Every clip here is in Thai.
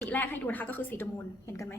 สีแรกให้ดูนะคะก็คือสีดมูนเห็นกันไหม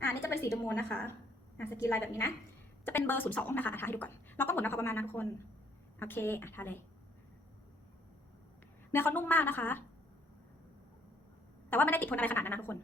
อ่านี่จะเป็นสีดมูนนะคะอ่าสกินลายแบบนี้นะ จะเป็นเบอร์ศูนย์สองนะคะอะทาให้ดูก่อน เราก็หมุนนะคะประมาณนั้นทุกคน โอเคอะทาเลย เนื้อเขานุ่มมากนะคะ แต่ว่าไม่ได้ติดทนอะไรขนาดนั้นนะทุกคน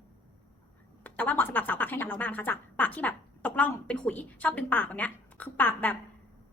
แต่ว่าเหมาะสำหรับสาวปากแห้งอย่างเรามากนะคะจากปากที่แบบตกล่องเป็นขุยชอบดึงปากแบบเนี้ย คือปากแบบ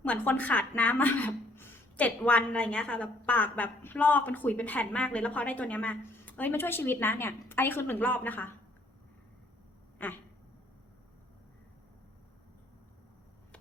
เหมือนคนขาดน้ำมาแบบ เจ็ดวันอะไรเงี้ยค่ะแบบปากแบบลอกเป็นขุยเป็นแผ่นมากเลย แล้วพอได้ตัวเนี้ยมา เอ้ยมันช่วยชีวิตนะเนี่ย อันนี้คือหนึ่งรอบนะคะอะ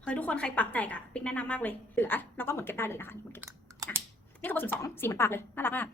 เฮ้ยทุกคนใครปากแตกอะปิ๊กแนะนำมากเลยเหลือแล้วก็หมุนเก็บได้เลยนะคะนี่หมุนเก็บอะนี่คือเบอร์ศูนย์สองสีเหมือนปากเลยน่ารักมาก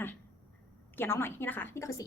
อะเกี่ยน้องหน่อยนี่นะคะ นี่ก็คือสี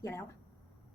เกี่ยแล้ว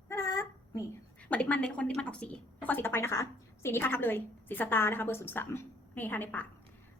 น่ารักนี่เหมือนดิบมันเลยทุกคนดิบมันออกสีแล้วก็สีต่อไปนะคะ สีนี้ทาทับเลย สีสตาร์นะคะเบอร์ศูนย์สามนี่ทาในปาก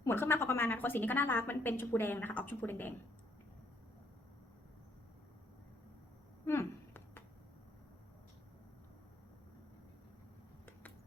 หมุนขึ้นมาพอประมาณนั้นคนสีนี้ก็น่ารัก มันเป็นชมพูแดงนะคะออกชมพูแดงๆอืม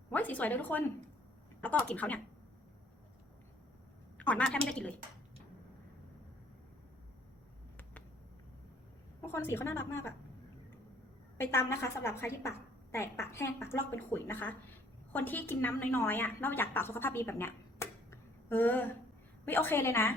โอ้ยสีสวยเลยทุกคน แล้วก็กลิ่นเขาเนี่ย อ่อนมากแทบไม่ได้กลิ่นเลย ทุกคนสีเขาน่ารักมากอะไปตำนะคะสำหรับใครที่ปากแตกปากแห้งปากลอกเป็นขุยนะคะ คนที่กินน้ำน้อยๆอะเราอยากปากสุขภาพดีแบบเนี้ย เออ ไม่โอเคเลยนะ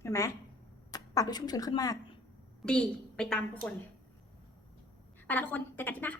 เห็นไหมปากดูชุ่มชื้นขึ้นมาก ดี ไปตามทุกคน ไปแล้วทุกคนเจอกันที่หน้าค่ะ